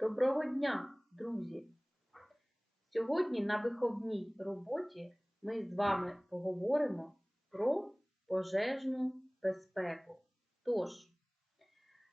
Доброго дня, друзі! Сьогодні на виховній роботі ми з вами поговоримо про пожежну безпеку. Тож,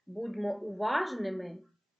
будьмо уважними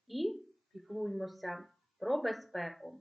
і піклуймося про безпеку.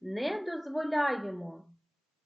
Не дозволяємо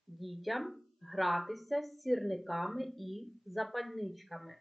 дітям гратися з сірниками і запальничками.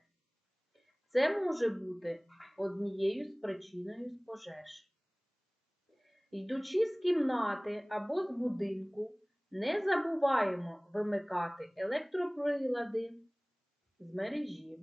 Це може бути однією з причиною пожеж. Йдучи з кімнати або з будинку, не забуваємо вимикати електроприлади з мережі.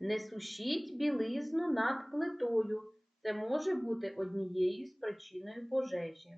Не сушіть білизну над плитою. Це може бути однією з причиною пожежі.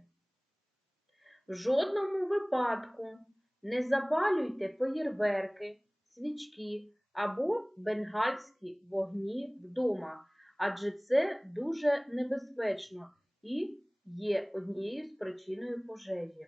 В жодному випадку не запалюйте феєрверки, свічки або бенгальські вогні вдома, адже це дуже небезпечно і є однією з причиною пожежі.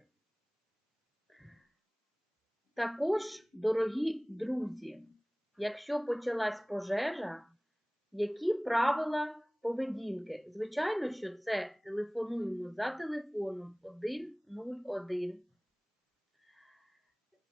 Також, дорогі друзі, якщо почалась пожежа, які правила поведінки? Звичайно, що це телефонуємо за телефоном 101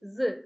з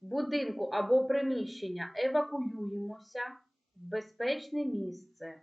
будинку або приміщення евакуюємося в безпечне місце.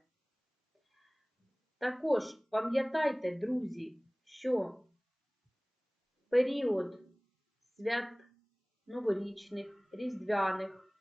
Також пам'ятайте, друзі, що період свят новорічних, різдвяних,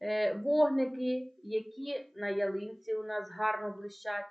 е, вогники, які на ялинці у нас гарно блищать,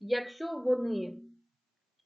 якщо вони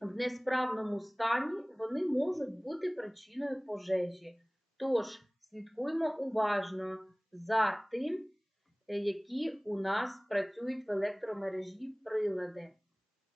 в несправному стані, вони можуть бути причиною пожежі. Тож, слідкуємо уважно за тим, е, які у нас працюють в електромережі прилади.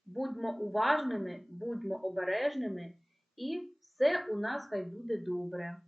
Будьмо уважними, будьмо обережними, і все у нас хай буде добре.